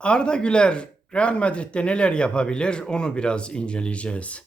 Arda Güler Real Madrid'de neler yapabilir onu biraz inceleyeceğiz.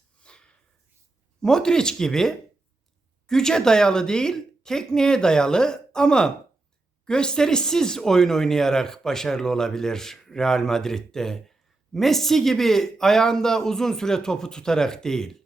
Modric gibi güce dayalı değil, tekniğe dayalı ama gösterişsiz oyun oynayarak başarılı olabilir Real Madrid'de. Messi gibi ayağında uzun süre topu tutarak değil.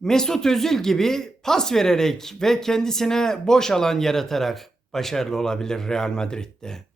Mesut Özil gibi pas vererek ve kendisine boş alan yaratarak başarılı olabilir Real Madrid'de.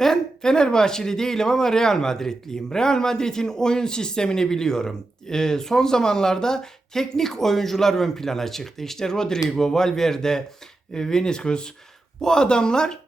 Ben Fenerbahçeli değilim ama Real Madridliyim. Real Madrid'in oyun sistemini biliyorum. Ee, son zamanlarda teknik oyuncular ön plana çıktı. İşte Rodrigo, Valverde, e, Vinicius. Bu adamlar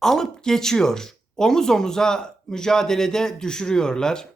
alıp geçiyor. Omuz omuza mücadelede düşürüyorlar,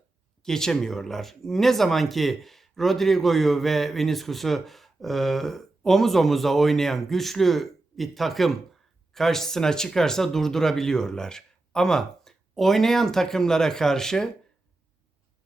geçemiyorlar. Ne zaman ki Rodrigo'yu ve Vinicius'u e, omuz omuza oynayan güçlü bir takım karşısına çıkarsa durdurabiliyorlar. Ama oynayan takımlara karşı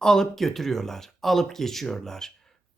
alıp götürüyorlar, alıp geçiyorlar.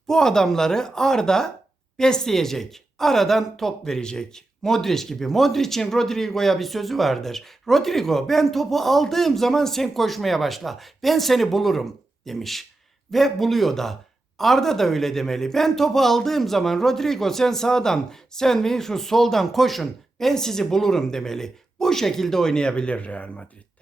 Bu adamları Arda besleyecek. Aradan top verecek. Modric gibi. Modric'in Rodrigo'ya bir sözü vardır. Rodrigo ben topu aldığım zaman sen koşmaya başla. Ben seni bulurum demiş. Ve buluyor da. Arda da öyle demeli. Ben topu aldığım zaman Rodrigo sen sağdan, sen Vinicius soldan koşun. Ben sizi bulurum demeli. Bu şekilde oynayabilir Real Madrid.